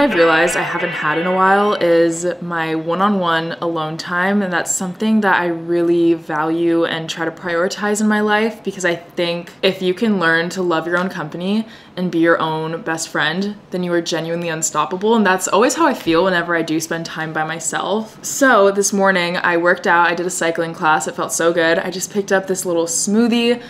that I've realized I haven't had in a while is my one-on-one alone time and that's something that I really value and try to prioritize in my life because I think if you can learn to love your own company and be your own best friend, then you are genuinely unstoppable and that's always how I feel whenever I do spend time by myself. So this morning I worked out, I did a cycling class, it felt so good. I just picked up this little smoothie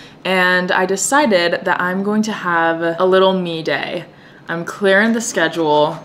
and I decided that I'm going to have a little me day. I'm clearing the schedule.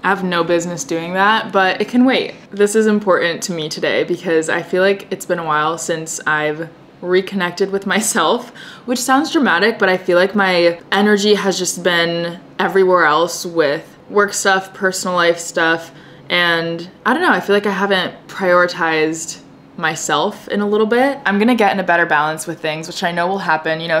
I have no business doing that, but it can wait. This is important to me today because I feel like it's been a while since I've reconnected with myself, which sounds dramatic, but I feel like my energy has just been everywhere else with work stuff, personal life stuff, and I don't know, I feel like I haven't prioritized myself in a little bit. I'm gonna get in a better balance with things, which I know will happen. You know,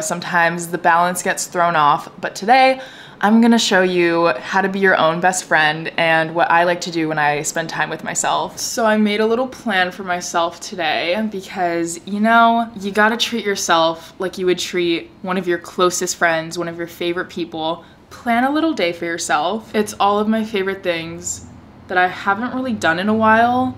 sometimes the balance gets thrown off, but today I'm gonna show you how to be your own best friend and what I like to do when I spend time with myself. So I made a little plan for myself today because, you know, you gotta treat yourself like you would treat one of your closest friends, one of your favorite people. Plan a little day for yourself. It's all of my favorite things that I haven't really done in a while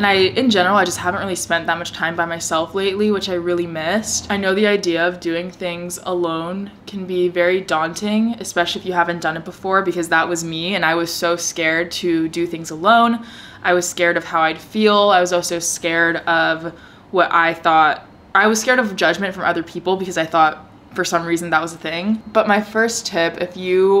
and I, in general, I just haven't really spent that much time by myself lately, which I really missed. I know the idea of doing things alone can be very daunting, especially if you haven't done it before, because that was me, and I was so scared to do things alone. I was scared of how I'd feel. I was also scared of what I thought. I was scared of judgment from other people because I thought for some reason that was a thing. But my first tip, if you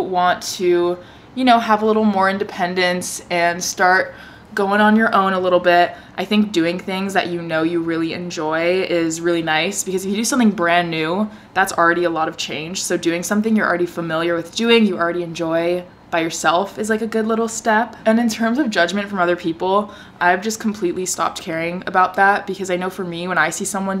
want to, you know, have a little more independence and start going on your own a little bit. I think doing things that you know you really enjoy is really nice because if you do something brand new, that's already a lot of change. So doing something you're already familiar with doing, you already enjoy by yourself is like a good little step. And in terms of judgment from other people, I've just completely stopped caring about that because I know for me, when I see someone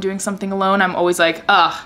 doing something alone, I'm always like, ugh,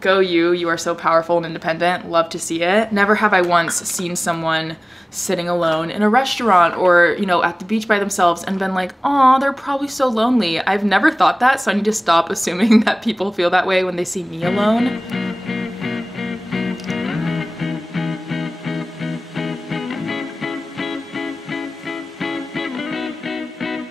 go you, you are so powerful and independent, love to see it. Never have I once seen someone sitting alone in a restaurant or, you know, at the beach by themselves and been like, oh, they're probably so lonely. I've never thought that, so I need to stop assuming that people feel that way when they see me alone.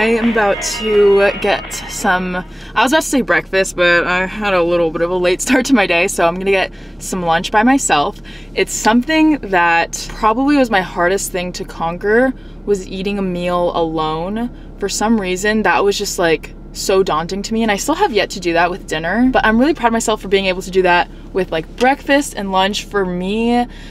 I am about to get some, I was about to say breakfast, but I had a little bit of a late start to my day, so I'm gonna get some lunch by myself. It's something that probably was my hardest thing to conquer, was eating a meal alone. For some reason, that was just like so daunting to me and I still have yet to do that with dinner but I'm really proud of myself for being able to do that with like breakfast and lunch. For me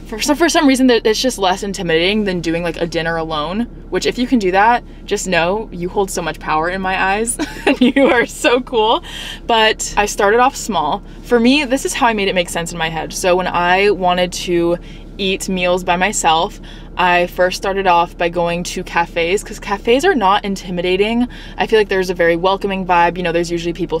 for some for some reason that it's just less intimidating than doing like a dinner alone which if you can do that just know you hold so much power in my eyes. And you are so cool. But I started off small. For me this is how I made it make sense in my head. So when I wanted to eat meals by myself I first started off by going to cafes because cafes are not intimidating. I feel like there's a very welcoming vibe. You know, there's usually people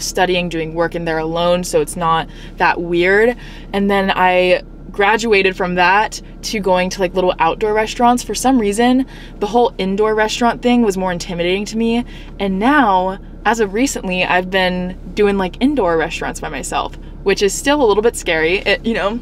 studying, doing work in there alone, so it's not that weird. And then I graduated from that to going to like little outdoor restaurants. For some reason, the whole indoor restaurant thing was more intimidating to me. And now, as of recently, I've been doing like indoor restaurants by myself, which is still a little bit scary. It, you know,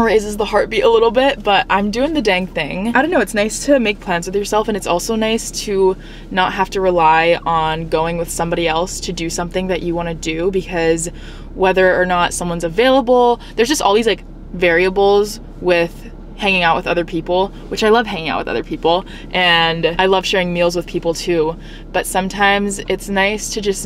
raises the heartbeat a little bit, but I'm doing the dang thing. I don't know, it's nice to make plans with yourself and it's also nice to not have to rely on going with somebody else to do something that you want to do because whether or not someone's available, there's just all these like variables with hanging out with other people, which I love hanging out with other people, and I love sharing meals with people too. But sometimes it's nice to just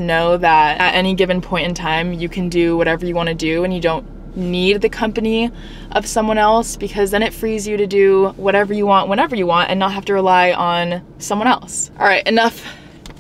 know that at any given point in time, you can do whatever you want to do and you don't need the company of someone else because then it frees you to do whatever you want whenever you want and not have to rely on someone else. All right, enough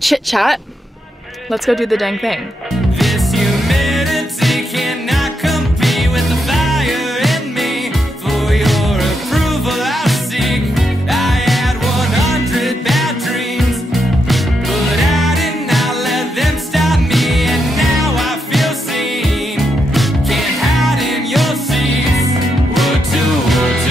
chit chat. Let's go do the dang thing.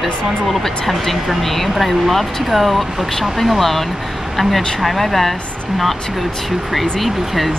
This one's a little bit tempting for me, but I love to go book shopping alone. I'm gonna try my best not to go too crazy because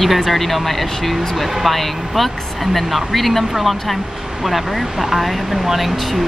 you guys already know my issues with buying books and then not reading them for a long time, whatever, but I have been wanting to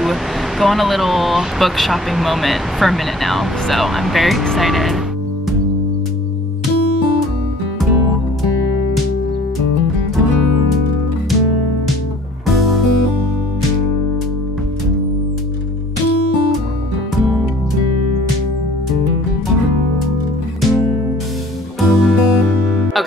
go on a little book shopping moment for a minute now, so I'm very excited.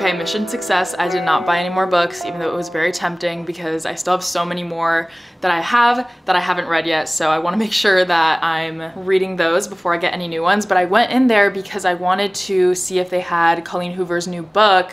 Okay, mission success. I did not buy any more books, even though it was very tempting because I still have so many more that I have that I haven't read yet. So I wanna make sure that I'm reading those before I get any new ones. But I went in there because I wanted to see if they had Colleen Hoover's new book.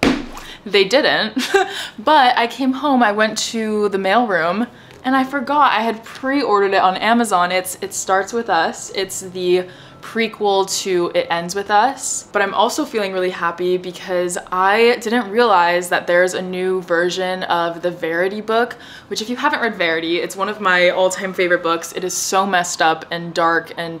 They didn't, but I came home, I went to the mailroom and I forgot I had pre-ordered it on Amazon. It's It Starts With Us. It's the prequel to It Ends With Us. But I'm also feeling really happy because I didn't realize that there's a new version of the Verity book, which if you haven't read Verity, it's one of my all-time favorite books. It is so messed up and dark and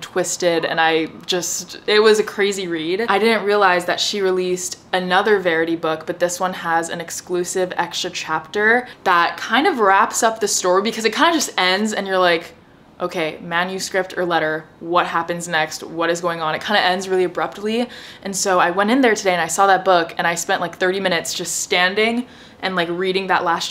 twisted and I just, it was a crazy read. I didn't realize that she released another Verity book, but this one has an exclusive extra chapter that kind of wraps up the story because it kind of just ends and you're like, okay, manuscript or letter, what happens next, what is going on. It kind of ends really abruptly. And so I went in there today and I saw that book and I spent like 30 minutes just standing and like reading that last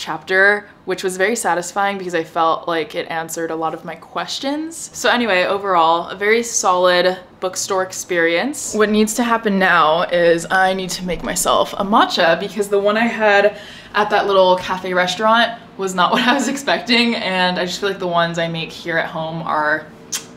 chapter, which was very satisfying because I felt like it answered a lot of my questions. So anyway, overall, a very solid bookstore experience. What needs to happen now is I need to make myself a matcha because the one I had at that little cafe restaurant was not what I was expecting and I just feel like the ones I make here at home are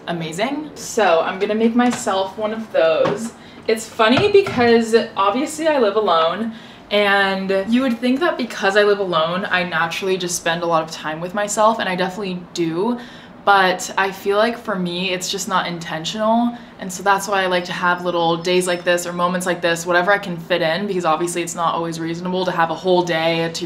amazing. So I'm gonna make myself one of those. It's funny because obviously I live alone and you would think that because I live alone, I naturally just spend a lot of time with myself and I definitely do. But I feel like for me, it's just not intentional. And so that's why I like to have little days like this or moments like this, whatever I can fit in, because obviously it's not always reasonable to have a whole day to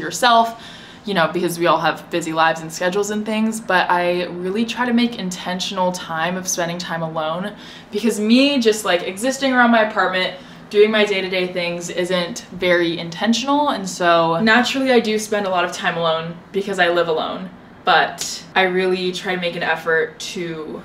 yourself you know, because we all have busy lives and schedules and things, but I really try to make intentional time of spending time alone because me just like existing around my apartment, doing my day-to-day -day things isn't very intentional and so naturally I do spend a lot of time alone because I live alone but I really try to make an effort to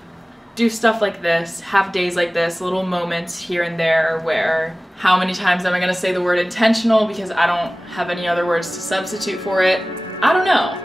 do stuff like this, have days like this, little moments here and there where how many times am I gonna say the word intentional because I don't have any other words to substitute for it. I don't know.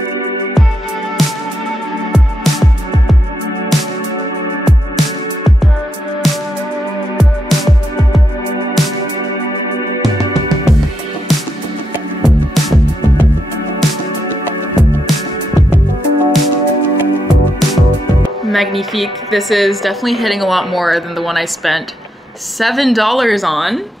Magnifique. This is definitely hitting a lot more than the one I spent $7 on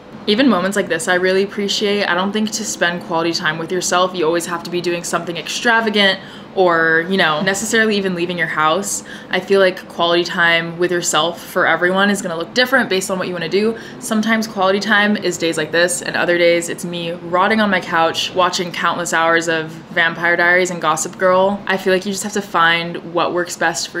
even moments like this I really appreciate. I don't think to spend quality time with yourself, you always have to be doing something extravagant or, you know, necessarily even leaving your house. I feel like quality time with yourself for everyone is gonna look different based on what you wanna do. Sometimes quality time is days like this, and other days it's me rotting on my couch watching countless hours of Vampire Diaries and Gossip Girl. I feel like you just have to find what works best for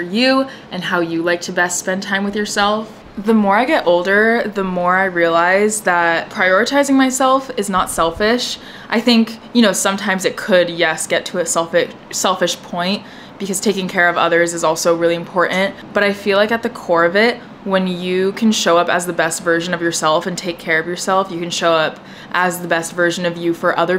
you and how you like to best spend time with yourself. The more I get older, the more I realize that prioritizing myself is not selfish. I think, you know, sometimes it could, yes, get to a selfish, selfish point because taking care of others is also really important. But I feel like at the core of it, when you can show up as the best version of yourself and take care of yourself, you can show up as the best version of you for other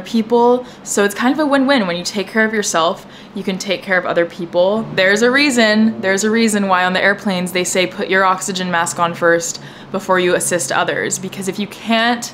people. So it's kind of a win-win. When you take care of yourself, you can take care of other people. There's a reason, there's a reason why on the airplanes they say put your oxygen mask on first before you assist others. Because if you can't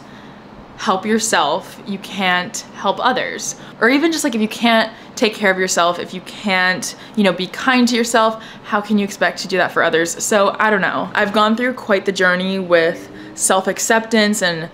help yourself, you can't help others. Or even just like if you can't take care of yourself, if you can't, you know, be kind to yourself, how can you expect to do that for others? So I don't know. I've gone through quite the journey with self-acceptance and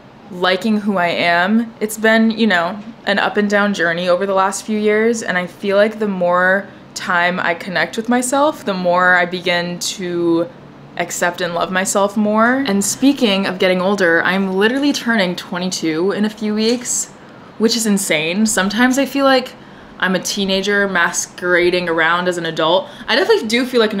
liking who I am. It's been, you know, an up and down journey over the last few years and I feel like the more time I connect with myself, the more I begin to accept and love myself more. And speaking of getting older, I'm literally turning 22 in a few weeks, which is insane. Sometimes I feel like I'm a teenager masquerading around as an adult. I definitely do feel like an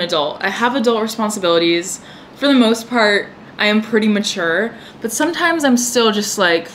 adult. I have adult responsibilities. For the most part, I am pretty mature, but sometimes I'm still just like,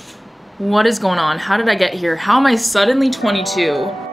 what is going on? How did I get here? How am I suddenly 22?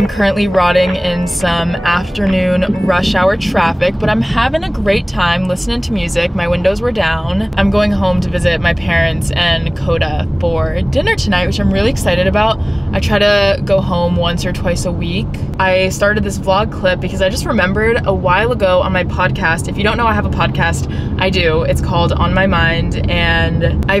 Currently rotting in some afternoon rush hour traffic, but I'm having a great time listening to music. My windows were down. I'm going home to visit my parents and Coda for dinner tonight, which I'm really excited about. I try to go home once or twice a week. I started this vlog clip because I just remembered a while ago on my podcast. If you don't know I have a podcast, I do. It's called On My Mind, and I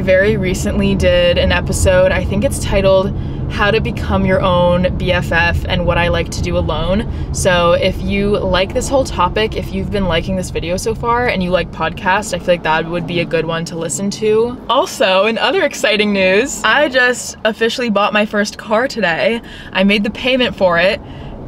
very recently did an episode. I think it's titled how to become your own BFF and what I like to do alone. So if you like this whole topic, if you've been liking this video so far and you like podcasts, I feel like that would be a good one to listen to. Also, in other exciting news, I just officially bought my first car today. I made the payment for it.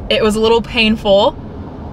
It was a little painful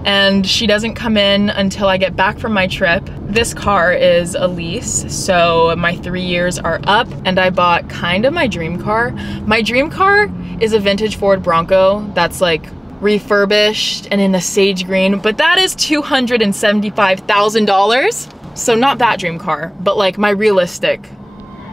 and she doesn't come in until I get back from my trip. This car is a lease, so my three years are up and I bought kind of my dream car. My dream car is a vintage Ford Bronco that's like refurbished and in a sage green, but that is $275,000. So not that dream car, but like my realistic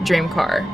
dream car.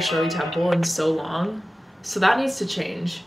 Shirley Temple in so long. So that needs to change.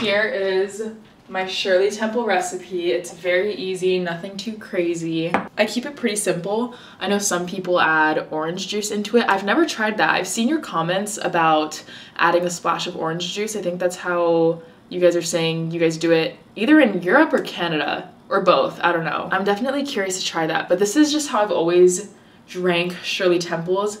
Here is my Shirley Temple recipe. It's very easy, nothing too crazy. I keep it pretty simple. I know some people add orange juice into it. I've never tried that. I've seen your comments about adding a splash of orange juice. I think that's how you guys are saying you guys do it either in Europe or Canada or both. I don't know. I'm definitely curious to try that, but this is just how I've always drank Shirley Temples.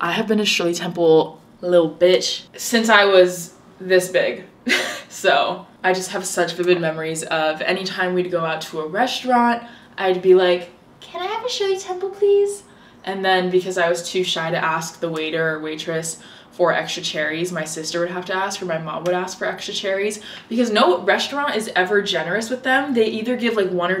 I have been a Shirley Temple little bitch since I was this big. so I just have such vivid memories of anytime we'd go out to a restaurant, I'd be like, can I have a Shirley Temple please? And then because I was too shy to ask the waiter or waitress for extra cherries, my sister would have to ask or my mom would ask for extra cherries because no restaurant is ever generous with them. They either give like one or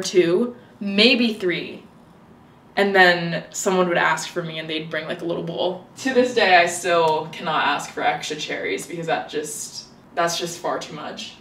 two, maybe three and then someone would ask for me and they'd bring like a little bowl. To this day, I still cannot ask for extra cherries because that just, that's just far too much.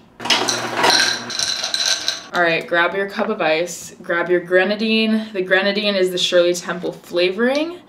All right, grab your cup of ice, grab your grenadine. The grenadine is the Shirley Temple flavoring.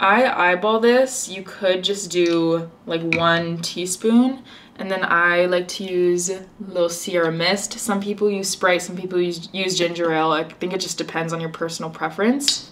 I eyeball this. You could just do like one teaspoon. And then I like to use little Sierra Mist. Some people use Sprite, some people use, use ginger ale. I think it just depends on your personal preference.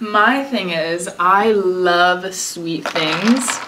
My thing is, I love sweet things.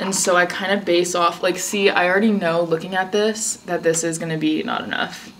And so I kind of base off, like, see, I already know looking at this that this is gonna be not enough.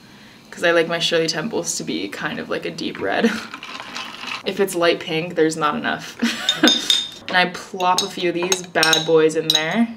Because I like my Shirley Temples to be kind of like a deep red. if it's light pink, there's not enough. and I plop a few of these bad boys in there.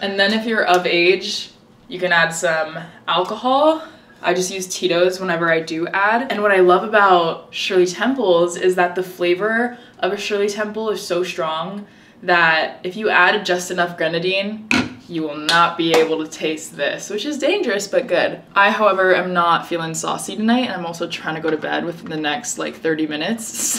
And then if you're of age, you can add some alcohol. I just use Tito's whenever I do add. And what I love about Shirley Temples is that the flavor of a Shirley Temple is so strong that if you add just enough grenadine, you will not be able to taste this, which is dangerous but good. I, however, am not feeling saucy tonight and I'm also trying to go to bed within the next like 30 minutes.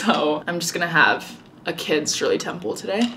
So I'm just gonna have a kid's Shirley Temple today.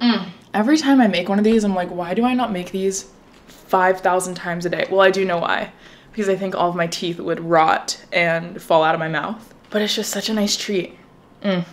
Mm. Every time I make one of these, I'm like, why do I not make these 5,000 times a day? Well, I do know why. Because I think all of my teeth would rot and fall out of my mouth. But it's just such a nice treat. Mm.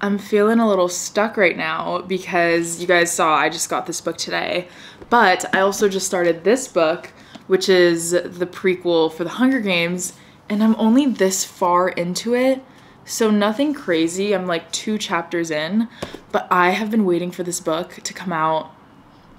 I'm feeling a little stuck right now because you guys saw I just got this book today. But I also just started this book, which is the prequel for the Hunger Games, and I'm only this far into it. So nothing crazy. I'm like two chapters in, but I have been waiting for this book to come out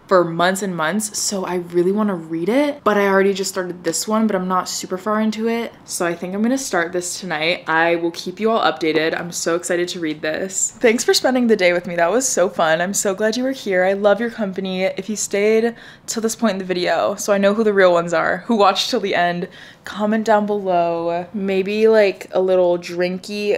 for months and months, so I really want to read it. But I already just started this one, but I'm not super far into it. So I think I'm gonna start this tonight. I will keep you all updated. I'm so excited to read this. Thanks for spending the day with me. That was so fun. I'm so glad you were here. I love your company. If you stayed till this point in the video, so I know who the real ones are, who watched till the end, comment down below. Maybe like a little drinky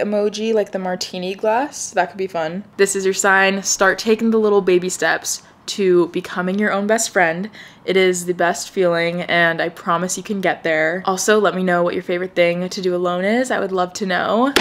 emoji, like the martini glass. That could be fun. This is your sign. Start taking the little baby steps to becoming your own best friend. It is the best feeling, and I promise you can get there. Also, let me know what your favorite thing to do alone is. I would love to know.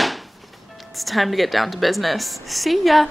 It's time to get down to business. See ya!